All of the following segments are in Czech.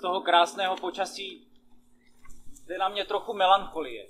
Toho krásného počasí jde na mě trochu melancholie.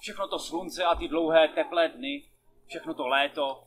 Všechno to slunce a ty dlouhé teplé dny, všechno to léto.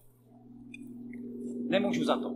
Nemůžu za to.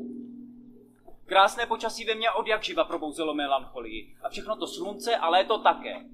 Krásné počasí ve mně od jak živa probouzelo melancholii. A všechno to slunce a léto také.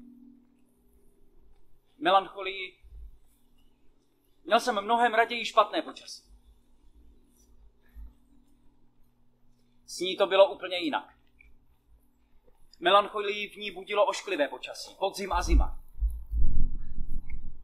Melancholii. Měl jsem mnohem raději špatné počasí. S ní to bylo úplně jinak. Melancholii v ní budilo ošklivé počasí, podzim a zima.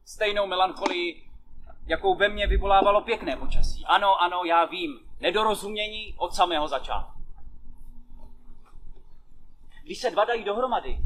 Stejnou melancholii, jakou ve mně vyvolávalo pěkné počasí. Ano, ano, já vím, nedorozumění od samého začátku. Když se dva dají dohromady,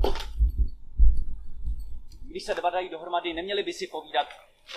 když se dva dají dohromady, neměli by si povídat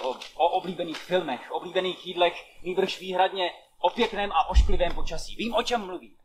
o, o oblíbených filmech, oblíbených jídlech, nýbrž výhradně o pěkném a ošklivém počasí. Vím, o čem mluvím.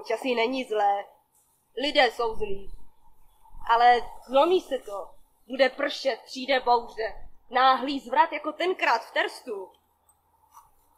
Počasí není zlé. Lidé jsou zlí. Ale zlomí se to. Bude pršet, přijde bouře. Náhlý zvrat jako tenkrát v Terstu.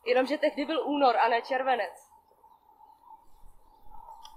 Jenomže tehdy byl únor a ne červenec.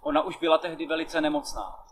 Ona už byla tehdy velice nemocná.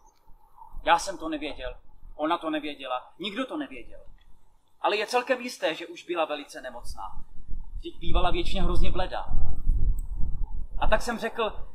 Já jsem to nevěděl. Ona to nevěděla. Nikdo to nevěděl. Ale je celkem jisté, že už byla velice nemocná. Vždyť bývala věčně hrozně bledá. A tak jsem řekl,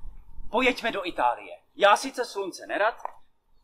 pojeďme do Itálie. Já sice slunce nerad,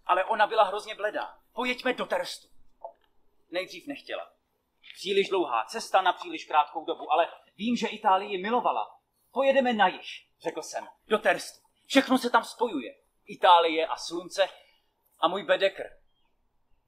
ale ona byla hrozně bledá. Pojeďme do Terstu. Nejdřív nechtěla. Příliš dlouhá cesta na příliš krátkou dobu, ale vím, že Itálii milovala. Pojedeme na již, řekl jsem, do Terstu. Všechno se tam spojuje. Itálie a slunce a můj Bedekr.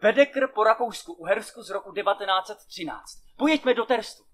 Bedekr po Rakousku-Uhersku z roku 1913. Pojeďme do Terstu.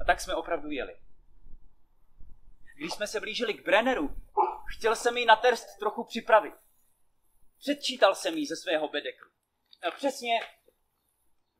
A tak jsme opravdu jeli. Když jsme se blížili k Brenneru, chtěl jsem ji na Terst trochu připravit. Předčítal jsem jí ze svého Bedekru. A přesně,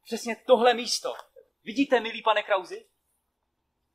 přesně tohle místo. Vidíte, milý pane Krauzi?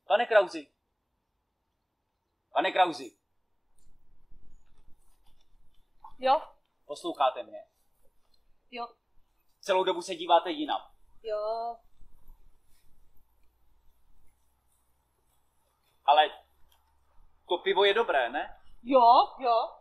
Pane Krauzi. Pane Krauzi. Jo? Posloucháte mě? Jo. Celou dobu se díváte jinam. Jo. Ale to pivo je dobré, ne? Jo, jo.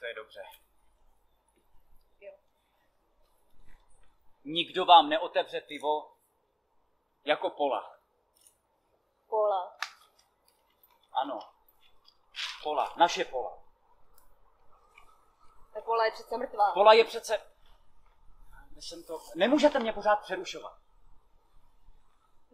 To je dobře. Jo. Nikdo vám neotevře pivo jako pola. Kola. Ano. Pola. Naše pola. Ta kola je přece mrtvá. Pola je přece... Jsem to... Nemůžete mě pořád přerušovat.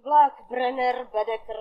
Vlak, Brenner, Bedekr.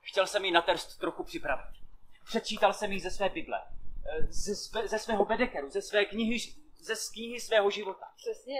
Chtěl jsem ji na terst trochu připravit. Přečítal jsem jí ze své Bible, eh, ze, své, ze svého bedekeru, ze své knihy, ze knihy svého života. Přesně.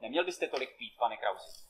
Neměl byste tolik pít, pane Krausi.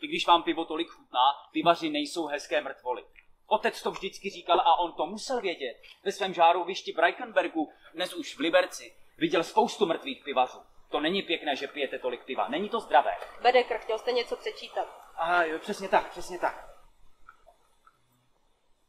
I když vám pivo tolik chutná, pivaři nejsou hezké mrtvoly. Otec to vždycky říkal a on to musel vědět. Ve svém žárovišti v Reichenbergu, dnes už v Liberci, viděl spoustu mrtvých pivařů. To není pěkné, že pijete tolik piva. Není to zdravé. Bedekr, chtěl jste něco přečítat. A jo, přesně tak, přesně tak.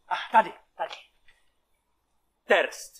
A tady, tady. Terst.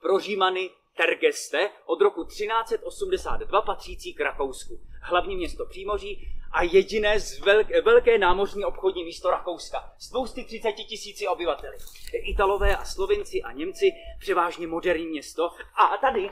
Pro Římany Tergeste od roku 1382 patřící k Rakousku. Hlavní město Přímoří a jediné z velk, velké námořní obchodní místo Rakouska s 230 tisíci obyvateli. Italové a Slovinci a Němci převážně moderní město a tady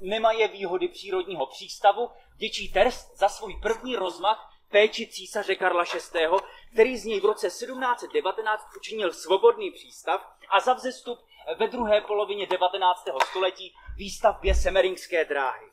nemají výhody přírodního přístavu, děčí Terst za svůj první rozmach péči císaře Karla VI., který z něj v roce 1719 učinil svobodný přístav a za vzestup ve druhé polovině 19. století výstavbě Semeringské dráhy.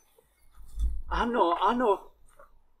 Ano, ano,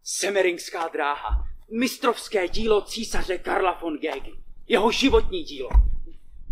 Semeringská dráha, mistrovské dílo císaře Karla von Gégy, jeho životní dílo.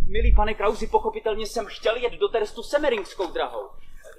Milý pane Krausi, pochopitelně jsem chtěl jet do Terstu Semeringskou drahou.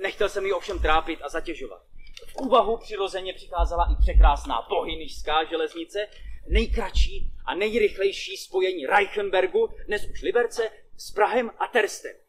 Nechtěl jsem ji ovšem trápit a zatěžovat. V úvahu přirozeně přicházela i překrásná bohynižská železnice, nejkratší a nejrychlejší spojení Reichenbergu, dnes už Liberce, s Prahem a Terstem.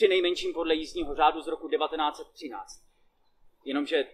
Při nejmenším podle jízdního řádu z roku 1913. Jenomže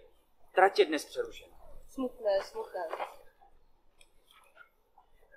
trať je dnes přerušena. Smutné, smutné.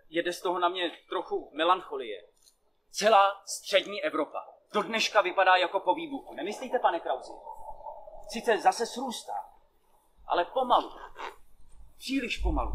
Jede z toho na mě trochu melancholie. Celá střední Evropa do dneška vypadá jako po výbuchu. Nemyslíte, pane Krauzi? Sice zase srůstá, ale pomalu. Příliš pomalu.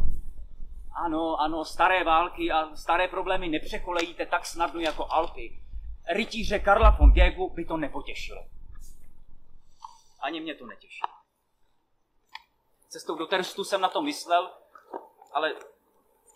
Ano, ano, staré války a staré problémy nepřekolejíte tak snadno jako Alpy. Rytíře Karla von Gegu by to nepotěšilo. Ani mě to netěší. Cestou do Terstu jsem na to myslel, ale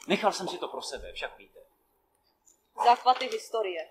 nechal jsem si to pro sebe, však víte. Záchvaty historie.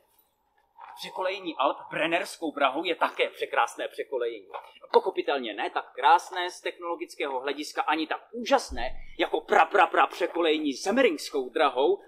Překolejení Alp Brennerskou Prahou je také překrásné překolejení. Pochopitelně ne tak krásné z technologického hlediska, ani tak úžasné, jako pra pra pra překolejení Semeringskou drahou.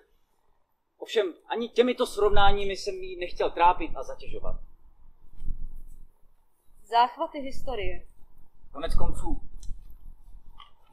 Ovšem ani těmito srovnáními jsem ji nechtěl trápit a zatěžovat. Záchvaty historie. Konec konců,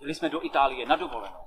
jeli jsme do Itálie na dovolenou.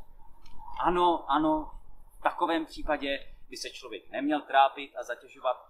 Ano, ano, v takovém případě by se člověk neměl trápit a zatěžovat.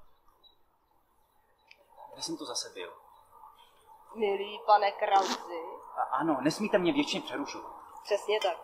Kde jsem to zase byl? Milý pane Krauzi. A ano, nesmíte mě věčně přerušovat. Přesně tak.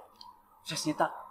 Přesně tak.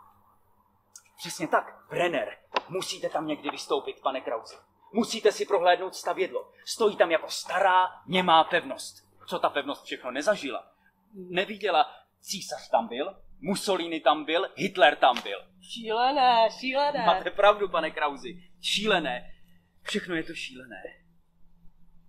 Přesně tak. Brenner, musíte tam někdy vystoupit, pane Krauzi. Musíte si prohlédnout stavědlo. Stojí tam jako stará, němá pevnost. Co ta pevnost všechno nezažila? Neviděla, císař tam byl, Mussolini tam byl, Hitler tam byl. Šílené, šílené. Máte pravdu, pane Krauzi. Šílené. Všechno je to šílené.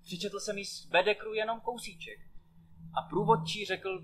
Přečetl jsem jí z Bedekru jenom kousíček. A průvodčí řekl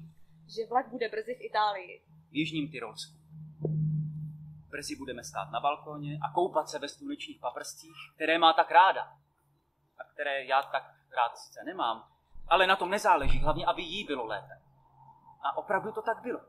Že vlak bude brzy v Itálii. v Jižním Tyrolsku. Brzy budeme stát na balkóně a koupat se ve slunečních paprscích, které má tak ráda. A které já tak rád sice nemám, ale na tom nezáleží, hlavně aby jí bylo lépe. A opravdu to tak bylo.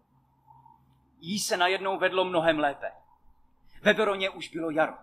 Jí se najednou vedlo mnohem lépe. Ve Veroně už bylo jaro.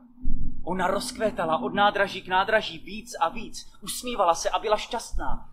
Ona rozkvétala od nádraží k nádraží víc a víc. Usmívala se a byla šťastná,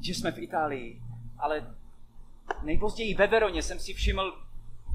že jsme v Itálii. Ale nejpozději ve Veroně jsem si všiml,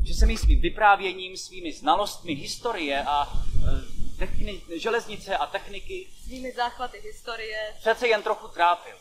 že se mi svým vyprávěním, svými znalostmi historie a e, techni- železnice a techniky Svými záchvaty historie. přece jen trochu trápil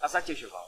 a zatěžoval.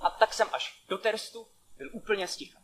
A tak jsem až do Terstu byl úplně sticha.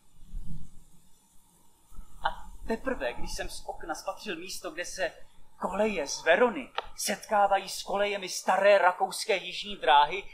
A teprve, když jsem z okna spatřil místo, kde se koleje z Verony setkávají s kolejemi staré rakouské jižní dráhy,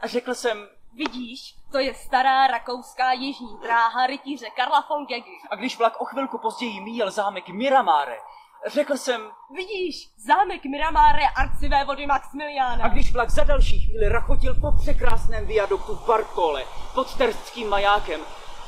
a řekl jsem, Vidíš, to je stará rakouská jižní dráha rytíře Karla von Gegi. a když vlak o chvilku později míjel zámek Miramare, řekl jsem, Vidíš, zámek Miramare arcivé vody Maximiliána. a když vlak za další chvíli rachotil po překrásném viaduktu v Barkole pod terstským majákem,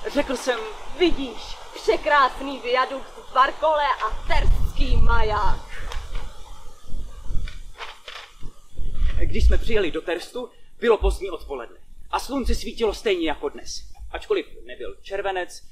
řekl jsem, Vidíš, překrásný viadukt v Barkole a terský maják. Když jsme přijeli do Terstu, bylo pozdní odpoledne a slunce svítilo stejně jako dnes. Ačkoliv nebyl červenec,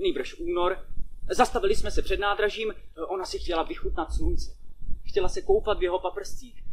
nýbrž únor, zastavili jsme se před nádražím, ona si chtěla vychutnat slunce. Chtěla se koupat v jeho paprscích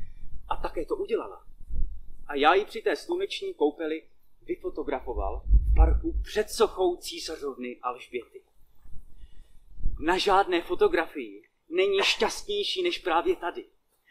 a také to udělala. A já ji při té sluneční koupeli vyfotografoval v parku před sochou císařovny Alžběty. Na žádné fotografii není šťastnější než právě tady.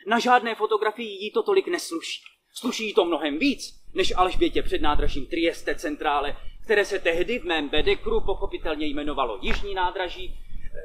Na žádné fotografii jí to tolik nesluší. Sluší to mnohem víc, než Alžbětě před nádražím Trieste Centrále, které se tehdy v mém bedekru pochopitelně jmenovalo Jižní nádraží,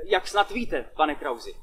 jak snad víte, pane Krauzi.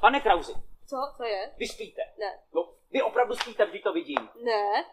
Pane Krauzi, Co, co je? vy spíte. Ne. No, vy opravdu spíte, vždy to vidím. Ne.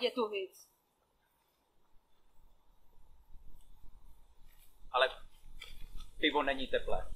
Je tu víc. Ale pivo není teplé.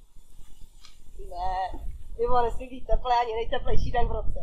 Ne. Pivo nesmí být teplé ani nejteplejší den v roce.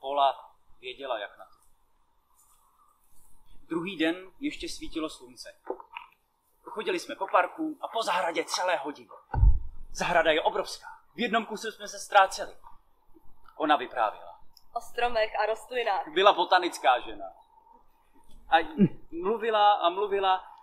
Pola věděla, jak na to. Druhý den ještě svítilo slunce. Chodili jsme po parku a po zahradě celé hodiny. Zahrada je obrovská. V jednom kuse jsme se ztráceli. Ona vyprávěla. O stromech a rostlinách. Byla botanická žena. A mluvila a mluvila.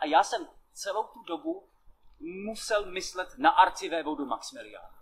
A já jsem celou tu dobu musel myslet na arcivévodu Maximiliána.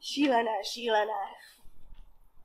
Šílené, šílené.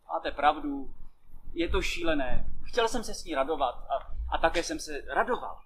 Máte pravdu, je to šílené. Chtěl jsem se s ní radovat a, a také jsem se radoval.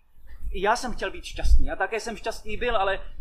I já jsem chtěl být šťastný a také jsem šťastný byl, ale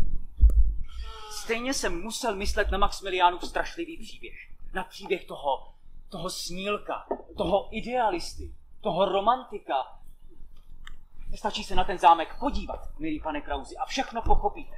stejně jsem musel myslet na Maximiliánův strašlivý příběh. Na příběh toho, toho snílka, toho idealisty, toho romantika. Stačí se na ten zámek podívat, milý pane Krauzi, a všechno pochopíte.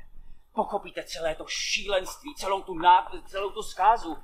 Pochopíte celé to šílenství, celou tu, ná, celou tu zkázu.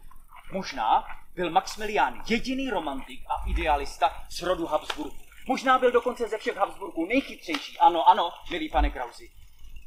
Možná byl Maximilián jediný romantik a idealista z rodu Habsburgu. Možná byl dokonce ze všech Habsburků nejchytřejší. Ano, ano, milý pane Krauzi.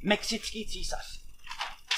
Mexický císař.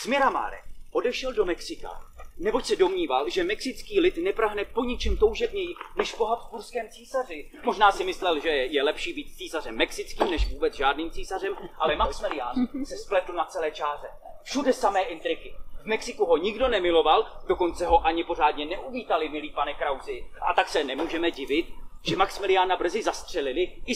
Z Miramare odešel do Mexika, neboť se domníval, že mexický lid neprahne po ničem toužebněji než po habsburském císaři. Možná si myslel, že je lepší být císařem mexickým než vůbec žádným císařem, ale Maximilián se spletl na celé čáře. Všude samé intriky. V Mexiku ho nikdo nemiloval, dokonce ho ani pořádně neuvítali, milí pane Krauzi. A tak se nemůžeme divit, že Maximiliána brzy zastřelili i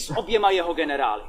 s oběma jeho generály.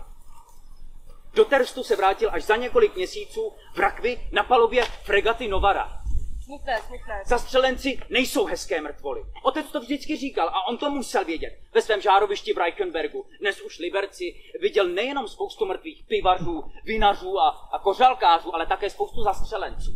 Do Terstu se vrátil až za několik měsíců v rakvi na palubě fregaty Novara. Smutné, smutné. Zastřelenci nejsou hezké mrtvoly. Otec to vždycky říkal a on to musel vědět. Ve svém žárovišti v Reichenbergu, dnes už Liberci, viděl nejenom spoustu mrtvých pivařů, vinařů a, a kořalkářů, ale také spoustu zastřelenců.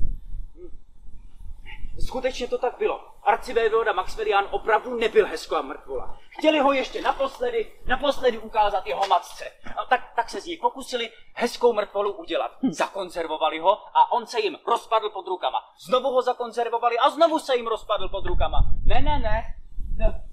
Skutečně to tak bylo. Arcivévoda Maximilián opravdu nebyl hezká mrtvola. Chtěli ho ještě naposledy, naposledy ukázat jeho matce. A tak, tak se z něj pokusili hezkou mrtvolu udělat. Zakonzervovali ho a on se jim rozpadl pod rukama. Znovu ho zakonzervovali a znovu se jim rozpadl pod rukama. Ne, ne, ne. ne.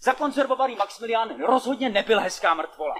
Zakonzervovaný Maximilián rozhodně nebyl hezká mrtvola.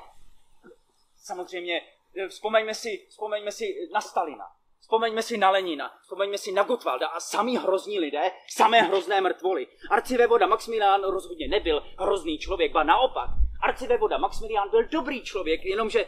Samozřejmě, eh, vzpomeňme si, vzpomeňme si na Stalina. Vzpomeňme si na Lenina, vzpomeňme si na Gotwalda a samý hrozní lidé, samé hrozné mrtvoly. Arcivévoda Maximilián rozhodně nebyl hrozný člověk, ba naopak. Arcivévoda Maximilián byl dobrý člověk, jenomže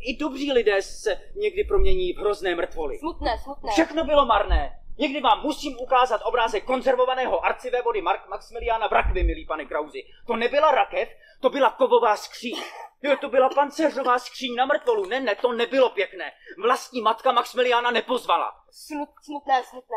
i dobří lidé se někdy promění v hrozné mrtvoly. Smutné, smutné. Všechno bylo marné. Někdy vám musím ukázat obrázek konzervovaného arcivévody Mark Maximiliána v rakvi, milý pane Krauzi. To nebyla rakev, to byla kovová skříň. Jo, to byla pancéřová skříň na mrtvolu. Ne, ne, to nebylo pěkné. Vlastní matka Maximiliána nepozvala. Smut, smutné, smutné.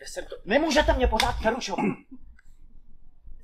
Já jsem to... Nemůžete mě pořád přerušovat.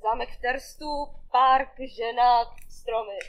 Zámek v Terstu, park, žena, stromy.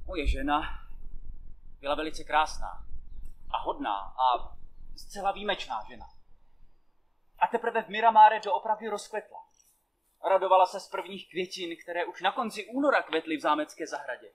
Moje žena byla velice krásná a hodná a zcela výjimečná žena. A teprve v Miramáre doopravdy rozkvetla. Radovala se z prvních květin, které už na konci února kvetly v zámecké zahradě.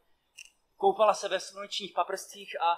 Koupala se ve slunečních paprscích a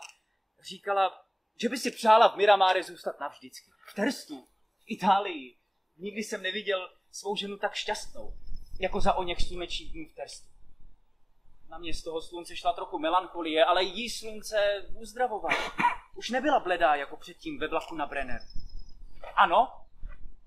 říkala, že by si přála v Miramáre zůstat navždycky. V Terstu, v Itálii. Nikdy jsem neviděl svou ženu tak šťastnou, jako za o něch slunečních dnů v Terstu. Na mě z toho slunce šla trochu melancholie, ale jí slunce uzdravovalo. Už nebyla bledá jako předtím ve vlaku na Brenner. Ano,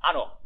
ano,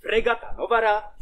fregata Novara,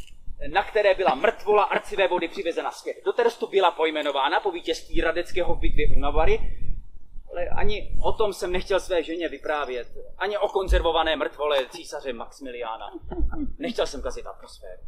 na které byla mrtvola arcivé vody přivezena zpět. Do Terstu byla pojmenována po vítězství Radeckého v bitvě u Novary, ale ani o tom jsem nechtěl své ženě vyprávět. Ani o konzervované mrtvole císaře Maximiliána. Nechtěl jsem kazit atmosféru.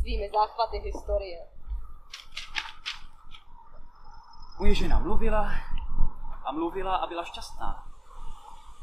Svými záchvaty historie. Moje žena mluvila a mluvila a byla šťastná.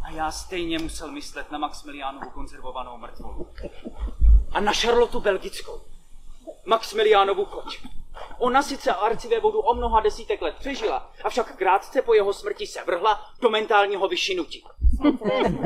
A já stejně musel myslet na Maximiliánovu konzervovanou mrtvolu. A na Charlotu Belgickou. Maximiliánovu koč. Ona sice arcivé vodu o mnoha desítek let přežila, avšak krátce po jeho smrti se vrhla do mentálního vyšinutí.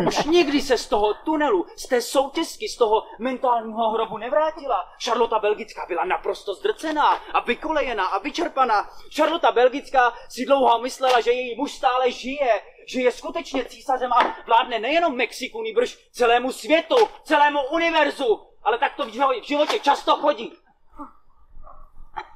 Už nikdy se z toho tunelu, z té soutězky, z toho mentálního hrobu nevrátila. Charlota Belgická byla naprosto zdrcená a vykolejená a vyčerpaná. Charlota Belgická si dlouho myslela, že její muž stále žije, že je skutečně císařem a vládne nejenom Mexiku, nýbrž celému světu, celému univerzu. Ale tak to v životě často chodí.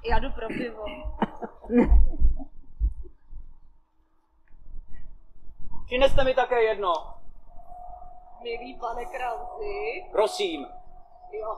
Já jdu pro pivo. Přineste mi také jedno. Milý pane Krauzi. Prosím. Jo.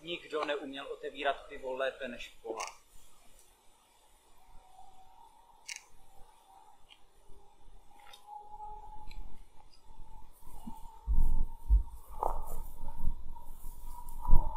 nikdo neuměl otevírat pivo lépe než pohá.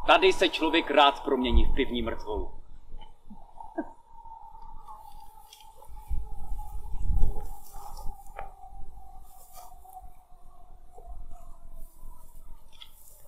Tady se člověk rád promění v pivní mrtvolu.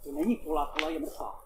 To není pola, Pola je mrtvá.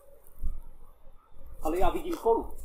Ale já vidím polu.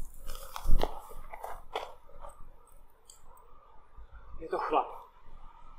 Je to chlap.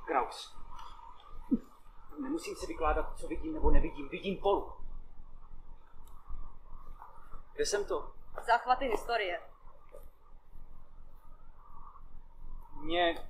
Kraus. Nemusím si vykládat, co vidím nebo nevidím. Vidím polu. Kde jsem to? Záchvaty historie. Mě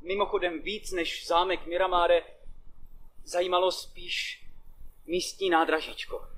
mimochodem víc než zámek Miramáre zajímalo spíš místní nádražíčko.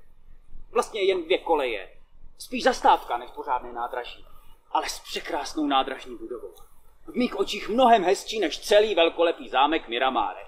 Vlastně jen dvě koleje. Spíš zastávka než pořádné nádraží, ale s překrásnou nádražní budovou. V mých očích mnohem hezčí než celý velkolepý zámek Miramáre.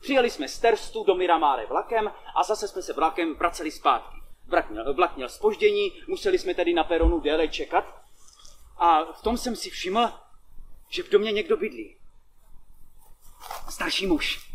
Přijeli jsme z Terstu do Miramáre vlakem a zase jsme se vlakem vraceli zpátky. Vlak měl, vlak měl spoždění, museli jsme tedy na peronu déle čekat a v tom jsem si všiml, že v domě někdo bydlí. Starší muž.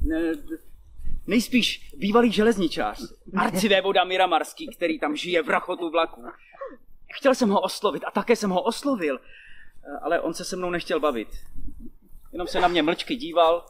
Ne, nejspíš bývalý železničář, voda Miramarský, který tam žije v rachotu vlaku. Chtěl jsem ho oslovit a také jsem ho oslovil, ale on se se mnou nechtěl bavit. Jenom se na mě mlčky díval.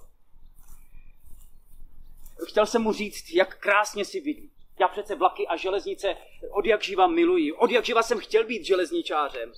Chtěl jsem mu říct, jak krásně si vidí. Já přece vlaky a železnice od jak živa miluji. Od jak živa jsem chtěl být železničářem.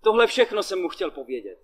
Tohle všechno jsem mu chtěl povědět.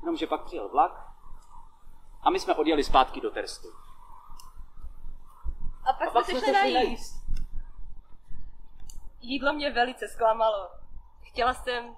Jenomže pak přijel vlak a my jsme odjeli zpátky do Terstu. A pak, a pak jsme se šli najíst. Jídlo mě velice zklamalo. Chtěla jsem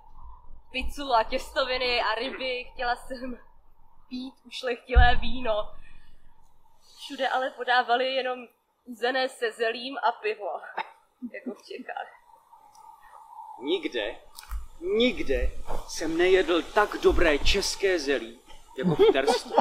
pizzu a těstoviny a ryby, chtěla jsem pít ušlechtilé víno. Všude ale podávali jenom uzené se zelím a pivo, jako v Čechách. Nikde, nikde jsem nejedl tak dobré české zelí, jako v Terstu.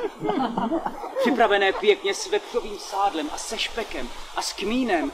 Připravené pěkně s vepřovým sádlem a se špekem a s kmínem.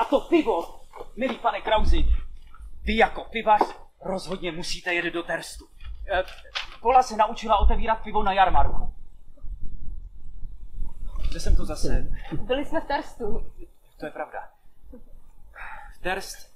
A to pivo, milý pane Krauzi, vy jako pivař rozhodně musíte jet do Terstu. E, Pola se naučila otevírat pivo na jarmarku. Kde jsem to zase? Byli jsme v Terstu. To je pravda. Terst,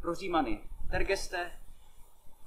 pro Římany, Tergeste,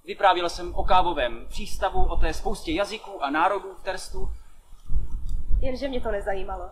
Vyprávěl jsem o kávovém přístavu, o té spoustě jazyků a národů v Terstu. Jenže mě to nezajímalo.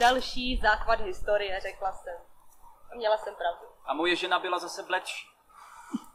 Další záchvat historie, řekla jsem. A měla jsem pravdu. A moje žena byla zase bledší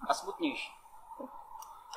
a smutnější.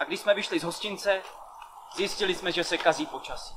A když jsme vyšli z hostince, zjistili jsme, že se kazí počasí.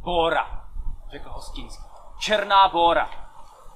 Bóra, řekl hostinský. Černá bóra.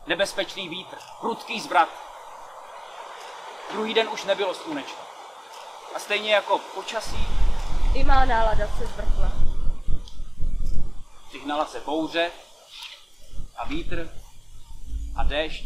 Nebezpečný vítr, prudký zvrat. Druhý den už nebylo slunečno. A stejně jako počasí... I má nálada se zvrtla. Přihnala se bouře a vítr a déšť.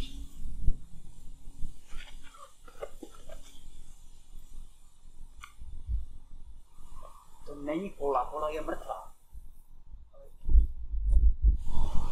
To není pola, pola je mrtvá.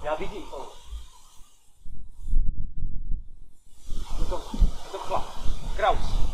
Já vidím polu. Je to, je to chlap. Kraus.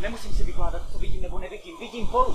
Nemusím si vykládat, vidím. Vidím polu.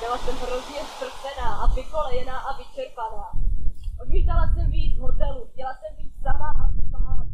Byla jsem hrozně ztrcená a vykolejená a vyčerpaná. Odmítala jsem víc z hotelu, chtěla jsem být sama a spát.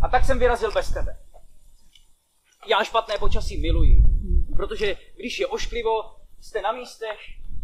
A tak jsem vyrazil bez tebe. Já špatné počasí miluji, protože když je ošklivo, jste na místech,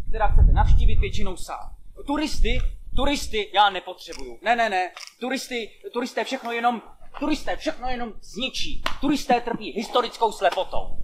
která chcete navštívit většinou sám. Turisty, turisty já nepotřebuju. Ne, ne, ne, turisty, turisté všechno jenom Turisté všechno jenom zničí. Turisté trpí historickou slepotou.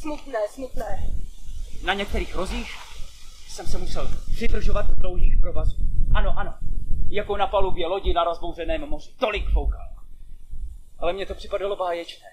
Smutné, smutné. Na některých rozích jsem se musel přidržovat dlouhých provazů. Ano, ano. Jako na palubě lodi na rozbouřeném moři. Tolik foukal. Ale mně to připadalo báječné.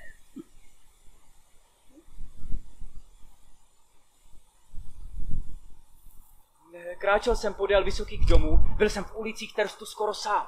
Kráčel jsem podél vysokých domů, byl jsem v ulicích Terstu skoro sám.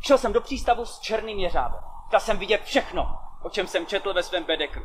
Šel jsem do přístavu s černým jeřábem. Chtěl jsem vidět všechno, o čem jsem četl ve svém bedekru.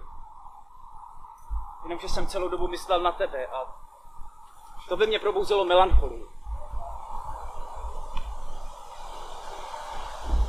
Jenomže jsem celou dobu myslel na tebe a to by mě probouzelo melancholii.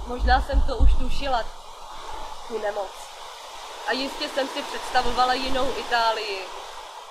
Možná jsem to už tušila, tu nemoc. A jistě jsem si představovala jinou Itálii.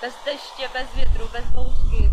Bez deště, bez větru, bez bouřky.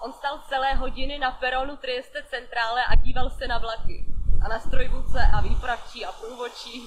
On stal celé hodiny na peronu Trieste centrále a díval se na vlaky. A na strojvůdce a výpravčí a průvočí.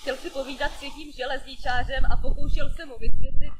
Chtěl si povídat s jedním železničářem a pokoušel se mu vysvětlit,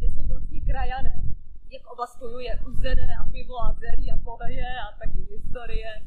že jsou vlastně krajané. Jak oba spojuje uzené a pivo a zelí a koleje a taky historie.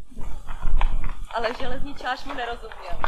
Ale železničář mu nerozuměl.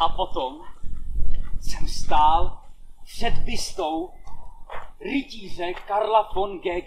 A potom jsem stál před bystou rytíře Karla von Geg,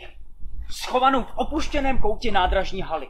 schovanou v opuštěném koutě nádražní haly.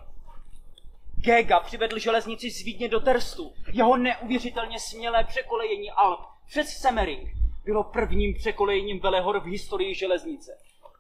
Gega přivedl železnici z Vídně do Terstu. Jeho neuvěřitelně smělé překolejení Alp přes Semering bylo prvním překolejením Velehor v historii železnice.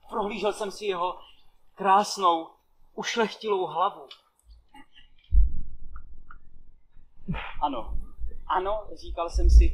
Prohlížel jsem si jeho krásnou, ušlechtilou hlavu. Ano, ano, říkal jsem si,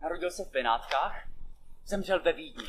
narodil se v Benátkách, zemřel ve Vídni.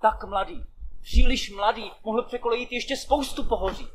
Tak mladý, příliš mladý, mohl překolejit ještě spoustu pohoří.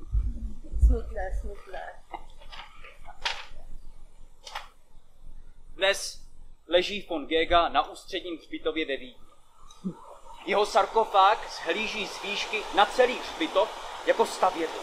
Smutné, smutné. Dnes leží von Gega na ústředním hřbitově ve Vídni. Jeho sarkofág zhlíží z výšky na celý hřbitov jako stavědlo.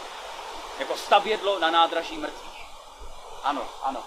Jako stavědlo na nádraží mrtvých. Ano, ano.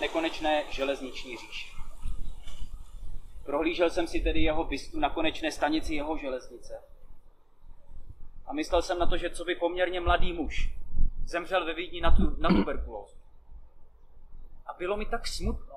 Nekonečné železniční říše. Prohlížel jsem si tedy jeho bystu na konečné stanici jeho železnice. A myslel jsem na to, že co by poměrně mladý muž zemřel ve Vídni na, tu, na tuberkulózu. A bylo mi tak smutno,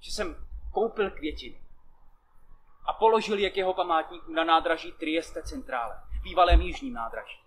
že jsem koupil květiny a položil je k jeho památníku na nádraží Trieste Centrále, bývalém jižním nádraží.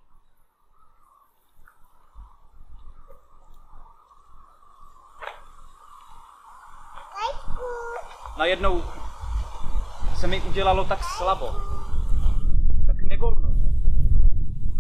Najednou se mi udělalo tak slabo, tak nevolno.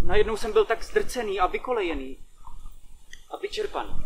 Najednou jsem byl tak zdrcený a vykolejený a vyčerpaný.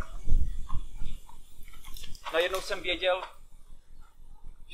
Najednou jsem věděl,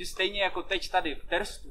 že stejně jako teď tady v Terstu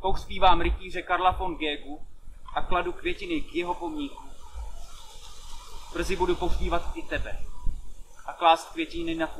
pohřbívám rytíře Karla von Gegu a kladu květiny k jeho pomníku. Brzy budu pohřbívat i tebe a klást květiny na.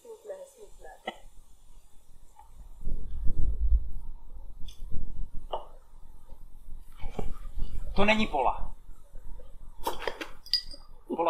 Smutné, smutné. To není Pola.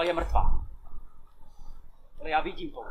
Pola je mrtvá. Ale já vidím Polu.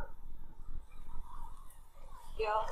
Jo.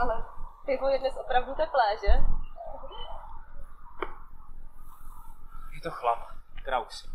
Ale pivo je dnes opravdu teplé, že? Je to chlap, Kraus.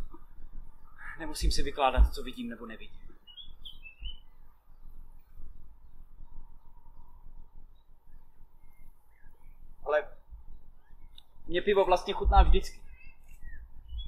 Nemusím si vykládat, co vidím nebo nevidím. Ale mě pivo vlastně chutná vždycky.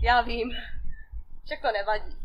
Já vím. To nevadí.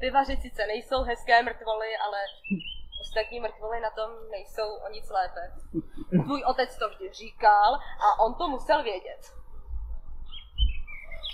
Pivaři sice nejsou hezké mrtvoly, ale ostatní mrtvoly na tom nejsou o nic lépe. Tvůj otec to vždy říkal a on to musel vědět.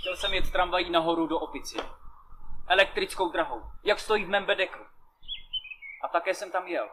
Chtěl jsem jet tramvají nahoru do Opici. Elektrickou drahou, jak stojí v mém bedekru. A také jsem tam jel.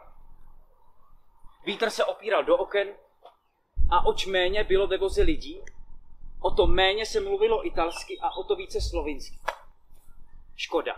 Vítr se opíral do oken a oč méně bylo ve voze lidí, o to méně se mluvilo italsky a o to více slovinsky. Škoda.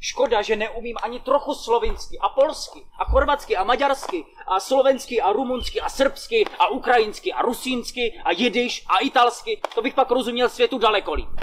Škoda, že neumím ani trochu slovinsky a polsky a chorvatsky a maďarsky a slovensky a rumunsky a srbsky a ukrajinsky a rusínsky a jidiš a italsky. To bych pak rozuměl světu daleko líp.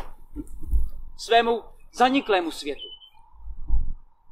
Svému zaniklému světu.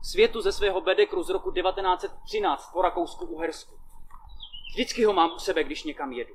Světu ze svého bedekru z roku 1913 po Rakousku-Uhersku. Vždycky ho mám u sebe, když někam jedu.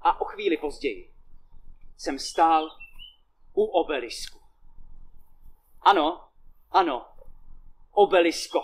A o chvíli později jsem stál u obelisku. Ano, ano, obelisko.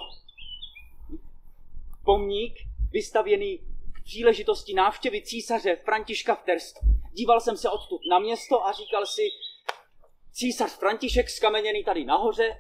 Pomník vystavěný k příležitosti návštěvy císaře Františka v Terstu. Díval jsem se odtud na město a říkal si, císař František skameněný tady nahoře,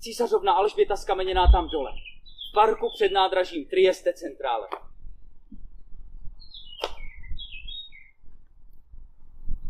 císařovna Alžběta skameněná tam dole. V parku před nádražím Trieste Centrále.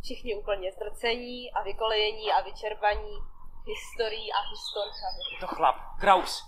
Všichni úplně zdrcení a vykolejení a vyčerpaní historií a historkami. Je to chlap, Kraus.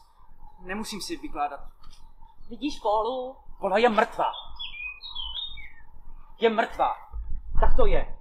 Nemusím si vykládat. Vidíš Polu? Ona je mrtvá. Je mrtvá. Tak to je.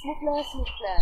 Smutné, smutné.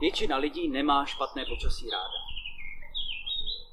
Většina lidí nemá špatné počasí ráda.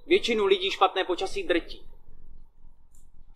Většinu lidí špatné počasí drtí.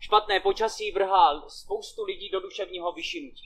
Špatné počasí vrhá spoustu lidí do duševního vyšinutí.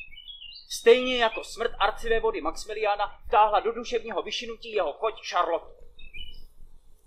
Stejně jako smrt arcivé vody Maximiliana vtáhla do duševního vyšinutí jeho choť Charlotte.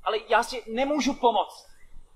Ale já si nemůžu pomoct.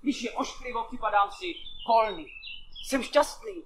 Když je ošklivo, připadám si kolný. Jsem šťastný.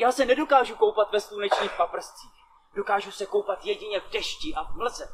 Já se nedokážu koupat ve slunečních paprscích. Dokážu se koupat jedině v dešti a v mlze.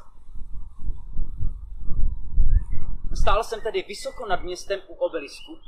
Stál jsem tedy vysoko nad městem u obelisku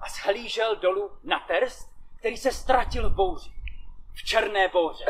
a zhlížel dolů na Terst, který se ztratil v bouři. V černé bouře.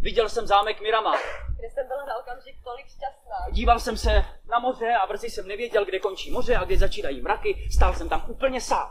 Viděl jsem zámek Miramar. Kde jsem byla na okamžik tolik šťastná. Díval jsem se na moře a brzy jsem nevěděl, kde končí moře a kde začínají mraky. Stál jsem tam úplně sám.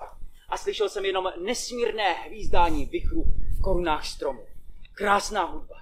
A slyšel jsem jenom nesmírné hvízdání vichru v korunách stromů. Krásná hudba.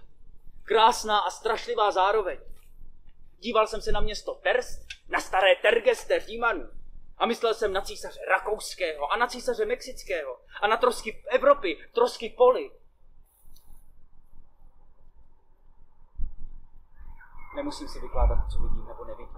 Krásná a strašlivá zároveň. Díval jsem se na město Terst, na staré Tergeste Římanů. A myslel jsem na císaře rakouského a na císaře mexického a na trosky Evropy, trosky Poli. Nemusím si vykládat, co vidím nebo nevidím.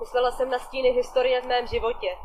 Myslela jsem na stíny historie v mém životě.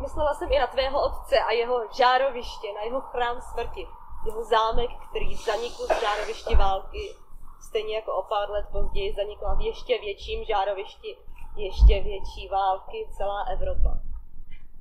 Myslela jsem i na tvého otce a jeho žároviště, na jeho chrám smrti, jeho zámek, který zanikl v žárovišti války, stejně jako o pár let později zanikla v ještě větším žárovišti ještě větší války celá Evropa.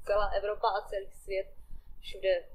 Celá Evropa a celý svět, všude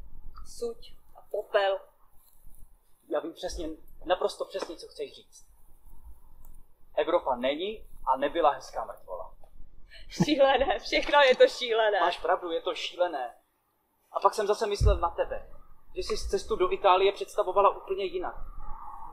suť a popel. Já vím přesně, naprosto přesně, co chceš říct. Evropa není a nebyla hezká mrtvola. Šílené, všechno je to šílené. Máš pravdu, je to šílené. A pak jsem zase myslel na tebe, že jsi cestu do Itálie představovala úplně jinak.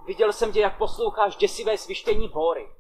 Viděl jsem tě, jak posloucháš děsivé svištění bóry.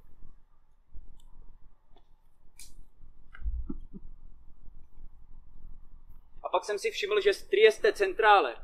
Pak jsem si všiml, že z Trieste centrále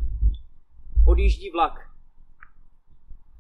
odjíždí vlak.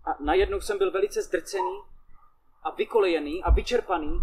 A najednou jsem byl velice zdrcený a vykolejený a vyčerpaný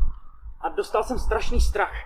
a dostal jsem strašný strach.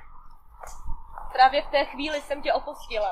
Právě v té chvíli jsem tě opustila.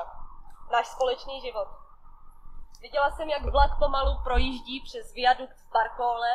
Náš společný život. Viděla jsem, jak vlak pomalu projíždí přes viadukt v Barkole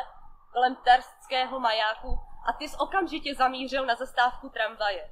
kolem Terstského majáku a ty jsi okamžitě zamířil na zastávku tramvaje.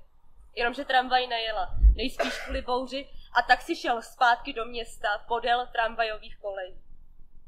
Jenomže tramvaj nejela, nejspíš kvůli bouři, a tak si šel zpátky do města podél tramvajových kolejí.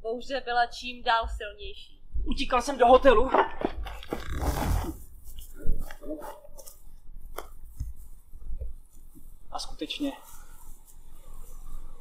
Bouře byla čím dál silnější. Utíkal jsem do hotelu. A skutečně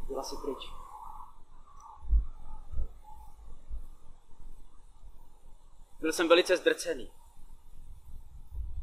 byla si pryč. Byl jsem velice zdrcený.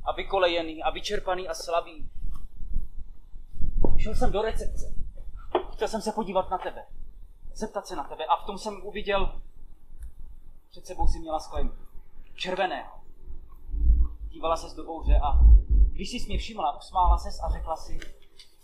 A vykolejený a vyčerpaný a slabý. Šel jsem do recepce. Chtěl jsem se podívat na tebe. Zeptat se na tebe. A v tom jsem uviděl, před sebou si měla sklenku. Červeného. Dívala se do bouře a když jsi mě všimla, usmála ses a řekla si,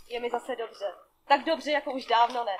Je mi zase dobře. Tak dobře, jako už dávno ne.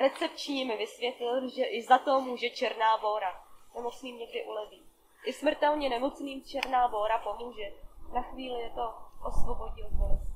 Recepční mi vysvětlil, že i za to může černá bóra. Nemocným někdy uleví. I smrtelně nemocným černá bóra pomůže. Na chvíli je to osvobodí od bolesti.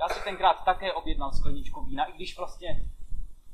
Já si tenkrát také objednal skleničku vína, i když vlastně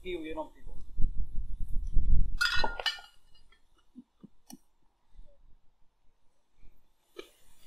piju jenom pivo.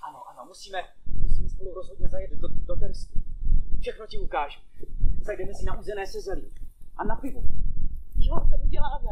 Ano, ano, musíme, musíme spolu rozhodně zajet do, do Terstu. Všechno ti ukážu. Zajdeme si na uzené sezelí. A na pivo. Jo, to uděláme.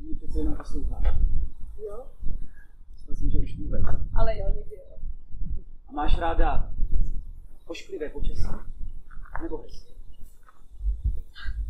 Mě přece jenom poslouchá. Jo? Myslel jsem, že už vůbec. Ale jo, někdy jo. A máš ráda pošklivé počasí? Nebo hezké?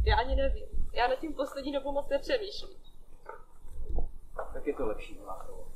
Já ani nevím. Já nad tím poslední dobou moc nepřemýšlím. Tak je to lepší, milá Chloe.